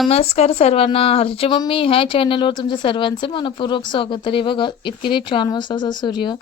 नमस्कार सर्वांना. हर्ष मम्मी ह्या चॅनलवर तुमच्या सर्वांचे मनपूर्वक स्वागत. तरी बघा इतकी छान मस्त असा सूर्य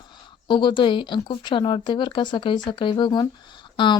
उगवतोय आणि खूप छान वाटतंय बरं का सकाळी सकाळी बघून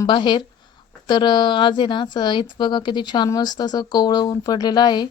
बाहेर. तर आज आहे ना इथं बघा किती छान मस्त असं कोवळं ऊन पडलेलं आहे.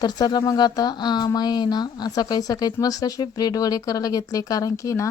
तर चला मग आता माई आहे ना सकाळी सकाळी मस्त असे ब्रेड वडे करायला घेतले. कारण की ना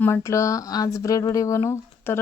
म्हटलं आज ब्रेड वडे बनवू. तर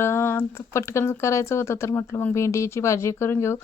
पटकन करायचं होतं तर म्हटलं मग भेंडीची भाजी करून घेऊ.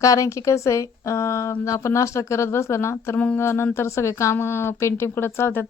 कारण की कसं आहे आपण नाश्ता करत बसलं ना तर मग नंतर सगळे काम पेंटिंगकडे चालतात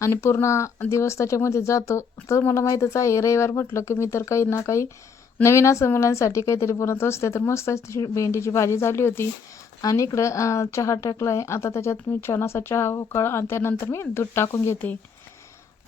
आणि पूर्ण दिवस त्याच्यामध्ये जातो. तर मला माहीतच आहे रविवार म्हटलं की मी तर काही ना काही नवीन असं मुलांसाठी काहीतरी बनवत असते. तर मस्त अशी भेंडीची भाजी झाली होती. आणि इकडं चहा टाकला आहे आता त्याच्यात मी छान असा चहा उकळ आणि त्यानंतर मी दूध टाकून घेते.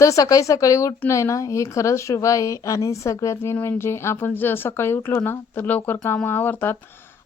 तर सकाळी सकाळी उठणं आहे ना हे खरंच शुभ आहे. आणि सगळ्यात मेन म्हणजे आपण जर सकाळी उठलो ना तर लवकर कामं आवरतात.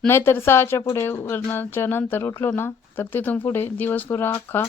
नाहीतर सहाच्या पुढे वरणाच्या नंतर उठलो ना तर तिथून पुढे दिवस पुरा अख्खा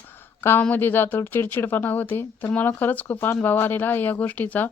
कामामध्ये जातो चिडचिडपणा होते. तर मला खरंच खूप अनुभव आलेला आहे या गोष्टीचा.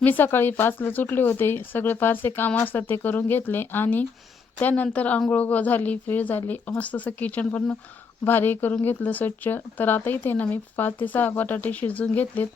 मी सकाळी पाचलाच उठले होते. सगळे फारसे कामं असतात ते करून घेतले आणि त्यानंतर आंघोळ झाली फ्रेश झाली. मस्त असं किचन पण भारी करून घेतलं स्वच्छ. तर आता इथे ना मी पाच ते सहा बटाटे शिजवून घेतलेत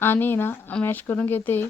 आणि ना मॅश करून घेते.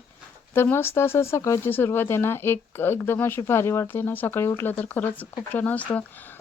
तर मस्त असं सकाळची सुरुवात आहे ना एक एकदम अशी भारी वाटते ना. सकाळी उठलं तर खरंच खूप छान असतं.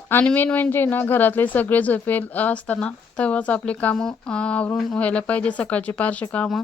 आणि मेन म्हणजे ना घरातले सगळे झोपेल असताना तेव्हाच आपले कामं आवरून व्हायला पाहिजे सकाळची पारशी कामं.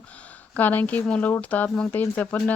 कारण की मुलं उठतात मग त्यांचं पण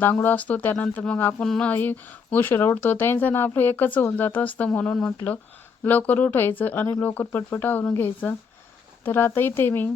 दांगडो असतो. त्यानंतर मग आपणही उशिरा उठतो. त्यांचं ना आपलं एकच होऊन जात असतं म्हणून म्हटलं. लवकर उठायचं आणि लवकर पटपट आवरून घ्यायचं. तर आता इथे मी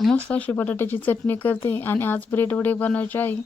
मस्त अशी बटाट्याची चटणी करते आणि आज ब्रेड वडे बनवायचे आहे.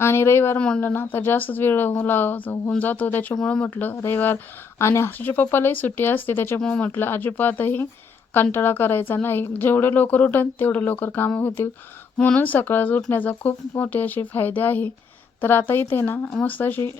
आणि रविवार म्हणलं ना तर जास्तच वेळ मला होऊन जातो. त्याच्यामुळं म्हटलं रविवार आणि हर्षच्या पप्पालाही सुट्टी असते त्याच्यामुळं म्हटलं अजिबातही कंटाळा करायचा नाही. जेवढे लवकर उठन तेवढे लवकर कामं होतील. म्हणून सकाळच उठण्याचा खूप मोठे असे फायदे आहे. तर आता इथे ना मस्त अशी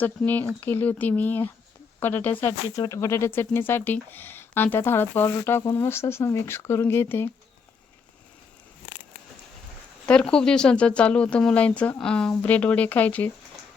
चटणी केली होती मी बटाट्यासाठी चट बटाट्या चटणीसाठी. आणि त्यात हळद पावडर टाकून मस्त असं मिक्स करून घेते. तर खूप दिवसांचं चालू होतं मुलांचं ब्रेड वडे खायचे.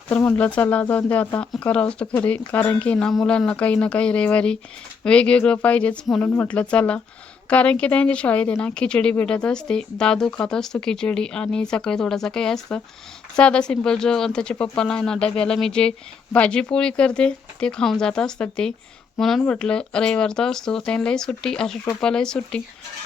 तर म्हटलं चला जाऊन दे आता करावंच तर खरे. कारण की ना मुलांना काही ना काही रविवारी वेगवेगळं पाहिजेच म्हणून म्हटलं चला. कारण की त्यांच्या शाळेत आहे ना खिचडी भेटत असते. दादू खात असतो खिचडी आणि सकाळी थोडासा काही असतं. साधा सिंपल जो त्याच्या पप्पाला आहे ना डब्याला मी जे भाजी पोळी करते ते खाऊन जात असतात ते. म्हणून म्हटलं रविवारचा असतो त्यांनाही सुट्टी आशिष पप्पालाही सुट्टी.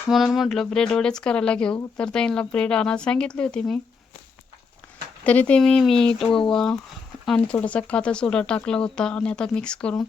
म्हणून म्हटलं ब्रेड वडेच करायला घेऊ. तर त्यांना ब्रेड आणायला सांगितले होते मी. तरी ते मी मीठ ओवा आणि थोडासा खाता सोडा टाकला होता आणि आता मिक्स करून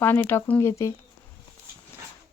पाणी टाकून घेते.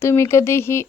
तुम्ही कधीही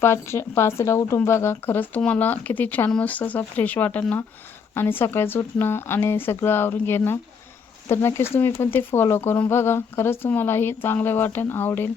पाच पाचला उठून बघा. खरंच तुम्हाला किती छान मस्त असा फ्रेश वाटेल ना आणि सकाळीच उठणं आणि सगळं आवरून घेणं. तर नक्कीच तुम्ही पण ते फॉलो करून बघा. खरंच तुम्हालाही चांगलं वाटेल आवडेल.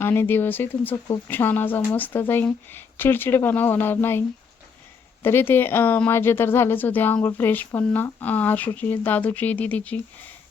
आणि दिवसही तुमचा खूप छान असा मस्त जाईल चिडचिडपणा होणार नाही. तरी ते माझे तर झालेच होते आंघोळ फ्रेश पण ना. आरशूची आशूची दादूची दिदीची.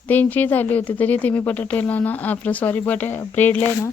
त्यांचीही झाली होती. तरी ते मी बटाट्याला ना आपलं सॉरी बटा ब्रेडला आहे ना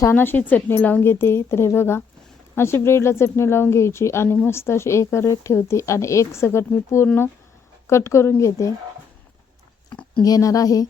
छान अशी चटणी लावून घेते. तर हे बघा अशी ब्रेडला चटणी लावून घ्यायची आणि मस्त अशी एकावर एक ठेवते आणि एक सकट मी पूर्ण कट करून घेते. घेणार आहे.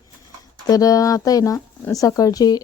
तर आता आहे ना सकाळचे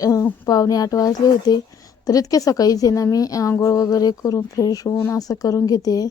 पावणे आठ वाजले होते. तर इतके सकाळीच आहे ना मी आंघोळ वगैरे करून फ्रेश होऊन असं करून घेते.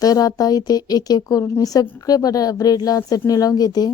तर आता इथे एक एक करून मी सगळे बटा ब्रेडला चटणी लावून घेते.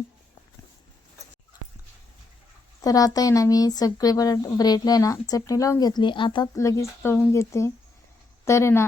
तर आता आहे ना मी सगळे बटाट ब्रेडला आहे ना चटणी लावून घेतली. आता लगेच तळून घेते. तर आहे ना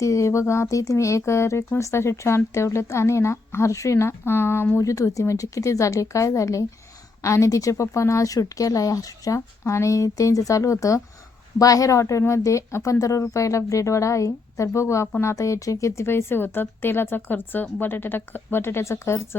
ती ते बघा आता तिने एक एक असे छान ठेवलेत आणि ना हर्षी ना मोजूत होती. म्हणजे किती झाले काय झाले? आणि तिच्या पप्पानं आज शूट केला आहे हर्षच्या. आणि त्यांचं चालू होतं बाहेर हॉटेलमध्ये पंधरा रुपयाला ब्रेडवाडा आहे. तर बघू आपण आता याचे किती पैसे होतात. तेलाचा खर्च बटाट्याचा ख बटाट्याचा खर्च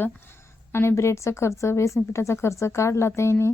आणि ब्रेडचा खर्च बेसन पिठाचा खर्च काढला त्याने.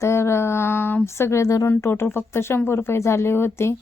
तर सगळे धरून टोटल फक्त शंभर रुपये झाले होते.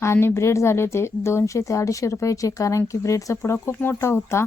आणि ब्रेड झाले होते दोनशे ते अडीचशे रुपयाचे कारण की ब्रेडचा पुडा खूप मोठा होता.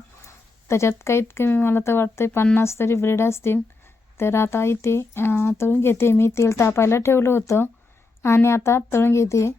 त्याच्यात काहीत कमी मला तर वाटतं पन्नास तरी ब्रेड असतील. तर आता इथे तळून घेते मी. तेल तापायला ठेवलं होतं. आणि आता तळून घेते.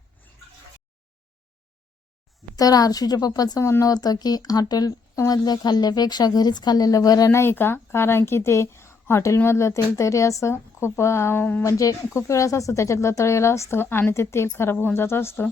तर आरशीच्या पप्पाचं म्हणणं होतं की हॉटेलमधल्या खाल्ल्यापेक्षा घरीच खाल्लेलं बरं नाही का? कारण की ते हॉटेलमधलं तेल तरी असं खूप म्हणजे खूप वेळाच असतं. त्याच्यातलं तळेलं असतं आणि ते तेल खराब होऊन जात असतं.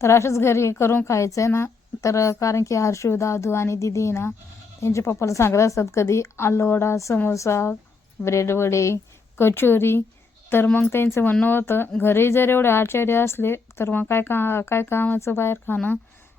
तर असंच घरी करून खायचं आहे ना. तर कारण की हर्षू दादू आणि दिदी ना त्यांचे पप्पाला सांगत असतात कधी आलूवडा समोसा ब्रेड वडे कचोरी. तर मग त्यांचं म्हणणं होतं घरी जर एवढे आचार्य असले तर मग काय का काय कामाचं बाहेर खाणं?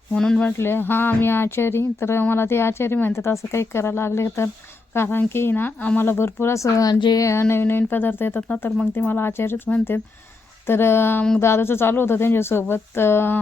म्हणून म्हटले हां आम्ही आचारी. तर मला ते आचारी म्हणतात असं काही करायला लागले तर. कारण की ना आम्हाला भरपूर असं जे नवीन नवीन पदार्थ येतात ना तर मग ते मला आचार्यच म्हणतात. तर मग दादाचं चालू होतं त्यांच्यासोबत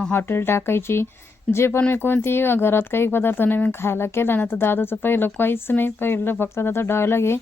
हॉटेल टाकायची. जे पण मी कोणती घरात काही पदार्थ नवीन खायला केला ना तर दादाचं पहिलं काहीच नाही. पहिलं फक्त दादा डायलॉग आहे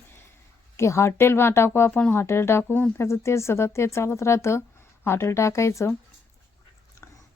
की हॉटेल टाकू आपण हॉटेल टाकू. त्याचं तेच सतत ते चालत राहतं हॉटेल टाकायचं.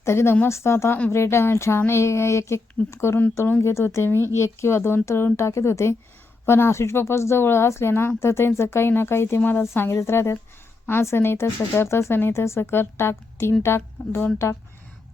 तरी तर मस्त आता ब्रेड छान एक एक करून तळून घेत होते मी. एक किंवा दोन तळून टाकत होते. पण आशिष पप्पाच जवळ असले ना तर त्यांचं काही ना काही ते मला सांगितलं राहतात. असं नाही तसं कर तसं नाही तसं कर टाक तीन टाक दोन टाक.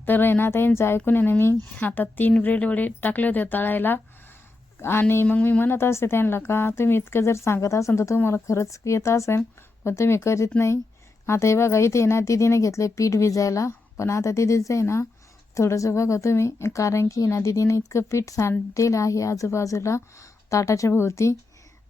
तर आहे ना त्यांचं ऐकून आहे ना मी आता तीन ब्रेड वडे टाकले होते तळायला. आणि मग मी म्हणत असते त्यांना का तुम्ही इतकं जर सांगत असाल तर तुम्हाला खरंच येत असेल पण तुम्ही करीत नाही. आता हे बघा इथे ना दिदीने घेतले पीठ भिजायला. पण आता दिदीचं आहे ना थोडंसं बघा तुम्ही कारण की ना दिदीने इतकं पीठ सांडलेलं आहे आजूबाजूला ताटाच्या भोवती.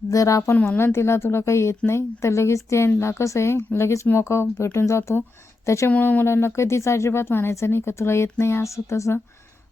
जर आपण म्हणलं तिला तुला काही येत नाही तर लगेच त्यांना कसं आहे लगेच मोका भेटून जातो. त्याच्यामुळं मुलांना कधीच अजिबात म्हणायचं नाही का तुला येत नाही असं तसं.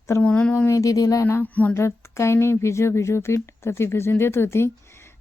तर म्हणून मग मी दिदीला आहे ना म्हटलं काही नाही भिजू भिजू पीठ. तर ती भिजून देत होती.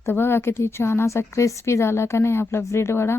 तर बघा किती छान असा क्रिस्पी झाला का नाही आपला ब्रेडवडा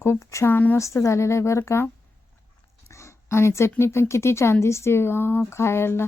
खूप छान मस्त झालेला आहे बरं का. आणि चटणी पण किती छान दिसते. खायला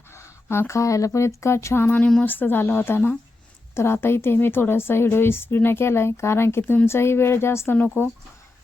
खायला पण इतका छान आणि मस्त झाला होता ना. तर आता इथे मी थोडासा व्हिडिओ स्पीडनं केला आहे कारण की तुमचाही वेळ जास्त नको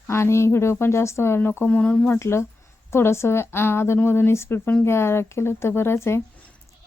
आणि व्हिडिओ पण जास्त व्हायला नको म्हणून म्हटलं. थोडंसं अधूनमधून स्पीड पण घ्या केलं तर बरंच आहे.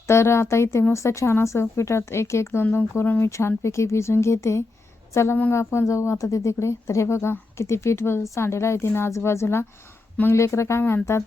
तर आता इथे मस्त छान असं पिठात एक एक दोन दोन करून मी छानपैकी भिजून घेते. चला मग आपण जाऊ आता ते तिकडे. तर हे बघा किती पीठ ब- सांडेलं आहे तिने आजूबाजूला. मग लेकरं काय म्हणतात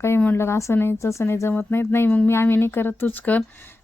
काही म्हणलं का असं नाही तसं नाही जमत नाहीत. नाही मग मी आम्ही नाही करत तूच कर.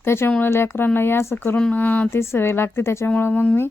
त्याच्यामुळं लेकरांना हे असं करून ती सवय लागते. त्याच्यामुळं मग मी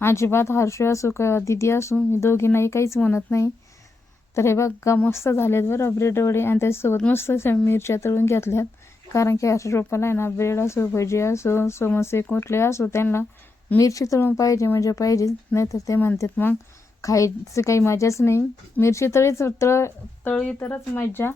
अजिबात हर्षू असू का दिदी असू मी दोघींनाही काहीच म्हणत नाही. तर हे बघा मस्त झालेत बरं ब्रेड वडे आणि त्याच्यासोबत मस्त मिरच्या तळून घेतल्यात. कारण की हर्षू रोपाला आहे ना ब्रेड असो भजी असो समोसे कुठले असो त्यांना मिरची तळून पाहिजे म्हणजे पाहिजे. नाही तर ते म्हणतात मग खायचं काही मजाच नाही. मिरची तळीच तळ तळी तरच मजा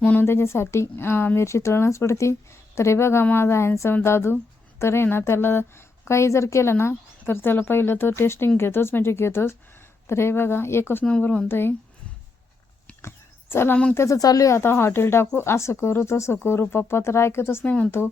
म्हणून त्याच्यासाठी मिरची तळणंच पडते. तर हे बघा माझा हॅन्सम दादू. तर आहे ना त्याला काही जर केलं ना तर त्याला पहिलं तो टेस्टिंग घेतोच म्हणजे घेतोच. तर हे बघा एकच नंबर म्हणतोय. चला मग त्याचं चालू आहे आता हॉटेल टाकू. असं करू तसं करू. पप्पा तर ऐकतच नाही म्हणतो.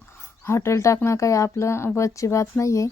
हॉटेल टाकणं काही आपलं बसची बात नाही आहे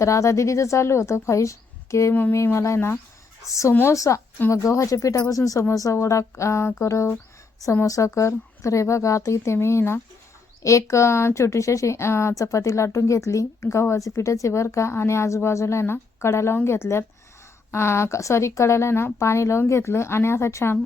तर आता दिदीचं चालू होतं फाईश की मम्मी मला आहे ना समोसा मग गव्हाच्या पिठापासून समोसा वडा कर समोसा कर. तर हे बघा आता इथे मी आहे ना एक छोटीशी अशी चपाती लाटून घेतली. गव्हाचे पिठाचे बरं का. आणि आजूबाजूला आहे ना कडा लावून घेतल्यात. सॉरी कड्याला आहे ना पाणी लावून घेतलं. आणि असा छान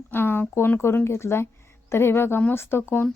कोण करून घेतला आहे तर हे बघा मस्त कोण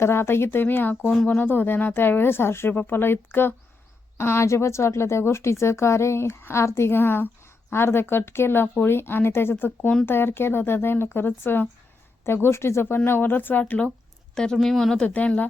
तर आता इथे मी हा कोण बनवत होते ना त्यावेळेस हर्षी पप्पाला इतकं अजिबात वाटलं त्या गोष्टीचं. का रे? आरती हा अर्धा कट केला पोळी आणि त्याच्यात कोण तयार केलं होतं त्यांना खरंच त्या गोष्टीचं पण नवलच वाटलं. तर मी म्हणत होते त्यांना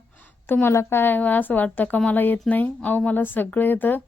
तुम्हाला काय असं वाटतं का? मला येत नाही. अहो मला सगळं येतं.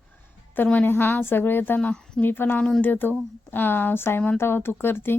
तर म्हणे हां सगळं येतं ना. मी पण आणून देतो. अं, साई म्हणता हो, तू करते.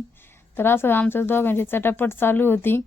तर असं आमच्या दोघांची चटापट चालू होती.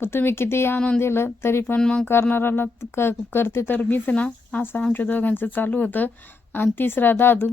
पण तुम्ही कितीही आणून दिलं तरी पण मग करणाराला क करते तर मीच ना. असं आमच्या दोघांचं चालू होतं. आणि तिसरा दादू.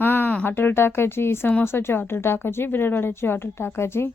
हां हॉटेल टाकायची समोसाची हॉटेल टाकायची ब्रेडवाड्याची हॉटेल टाकायची.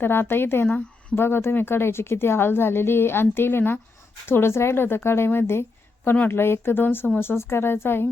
तर आता इथे ना बघा तुम्ही कढायची किती हाल झालेली आहे. आणि तेल आहे ना थोडंच राहिलं होतं कढईमध्ये. पण म्हटलं एक तर दोन समोसाच करायचा आहे.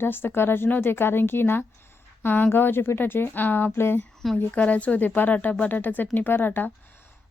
जास्त करायचे नव्हते कारण की ना गव्हाच्या पिठाचे आपले म्हणजे करायचे होते पराठा बटाटा चटणी पराठा.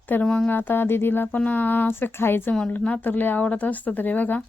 तर मग आता दीदीला पण असं खायचं म्हटलं ना तर लय आवडत असतं तरी बघा.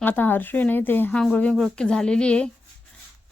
आता हर्षू नाही ते आंघोळ बिंघोळ झालेली आहे.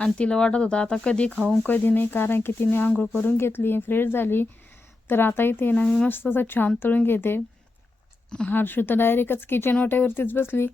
आणि तिला वाटत होतं आता कधी खाऊन कधी नाही कारण की तिने आंघोळ करून घेतली फ्रेश झाली. तर आता इथे ना मी मस्त असं छान तळून घेते. हर्षू तर डायरेक्टच किचन वाट्यावरतीच बसली.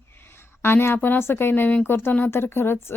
आणि आपण असं काही नवीन करतो ना तर खरंच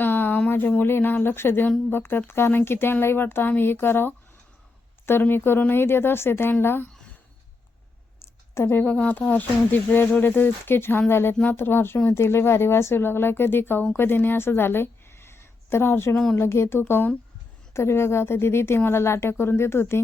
माझ्या मुलींना लक्ष देऊन बघतात. कारण की त्यांनाही वाटतं आम्ही हे करावं. तर मी करूनही देत असते त्यांना. तर हे बघा आता हर्षमती ब्रेड वडे तर इतके छान झालेत ना. तर हर्षमती लय भारी वासू लागला कधी खाऊन कधी नाही असं झालं तर हर्षूला म्हटलं घे तू खाऊन. तरी बघा आता दिदी ती मला लाट्या करून देत होती.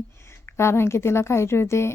कारण की तिला खायचे होते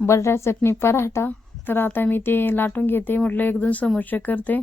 बटाटा चटणी पराठा. तर आता मी ते लाटून घेते. म्हटलं एक दोन समोसे करते.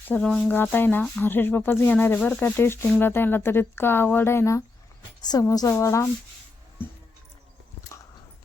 तर मग आता आहे ना हर्षेश पप्पाच घेणार आहे बरं का टेस्टिंगला त्यांना तर इतका आवड आहे ना समोसा वडा.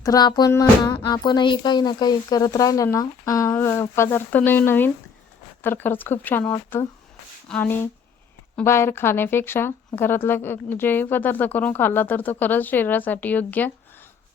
तर आपण आपणही काही ना काही करत राहिलं ना पदार्थ नवीन नवीन तर खरंच खूप छान वाटतं. आणि बाहेर खाण्यापेक्षा घरातला जे पदार्थ करून खाल्ला तर तो खरंच शरीरासाठी योग्य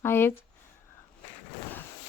आहेच.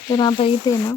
तर आता इथे ना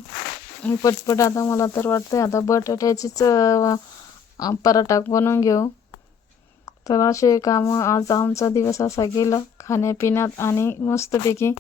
मी पटपट आता मला तर वाटतंय आता बटाट्याचीच पराठा बनवून घेऊ. तर असे कामं आज आमचा दिवस असा गेला खाण्यापिण्यात आणि मस्तपैकी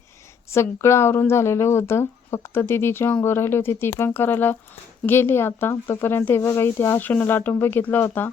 सगळं आवरून झालेलं होतं. फक्त दिदीची अंघोळ राहिली होती ती पण करायला गेली आता. तोपर्यंत हे बघा इथे आशून लाटून बघितला होता.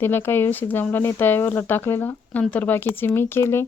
तिला काही व्यवस्थित जमला नाही तयावरला टाकलेला. नंतर बाकीचे मी केले.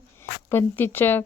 पण तिच्या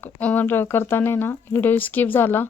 करताना ना व्हिडिओ स्किप झाला.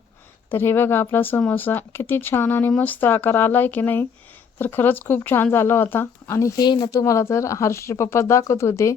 तर हे बघा आपला समोसा किती छान आणि मस्त आकार आला आहे की नाही तर खरंच खूप छान झाला होता. आणि हे ना तुम्हाला तर हर्षचे पप्पा दाखवत होते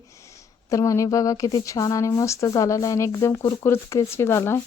तर म्हणे बघा किती छान आणि मस्त झालेला आहे आणि एकदम कुरकुरीत क्रिस्पी झाला आहे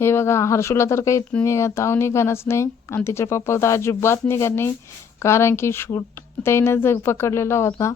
हे बघा हर्षूला तर काही नि ताव निघाणच नाही आणि तिच्या पप्पा तर अजिबात निघत नाही कारण की शूट त्यानं जर पकडलेला होता.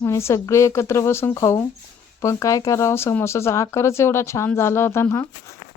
आणि सगळे एकत्र बसून खाऊ. पण काय करावं समोसाचा आकारच एवढा छान झाला होता ना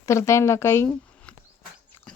तर त्यांना काही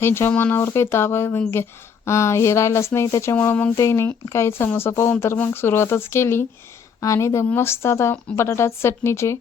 त्यांच्या मनावर काही ताबा घे- हे राहिलाच नाही त्याच्यामुळं मग त्याने काही समोसा पाहून तर मग सुरुवातच केली. आणि ते मस्त आता बटाटा चटणीचे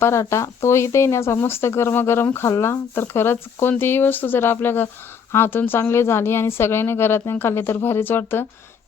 पराठा तोही त्याने असा मस्त गरमागरम खाल्ला. तर खरंच कोणतीही वस्तू जर आपल्या हातून चांगली झाली आणि सगळ्यांनी घरातून खाल्ली तर भारीच वाटतं.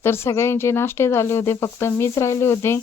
तर सगळ्यांचे नाश्ते झाले होते फक्त मीच राहिले होते.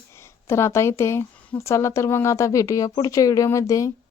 तर आता इथे चला तर मग आता भेटूया पुढच्या व्हिडिओमध्ये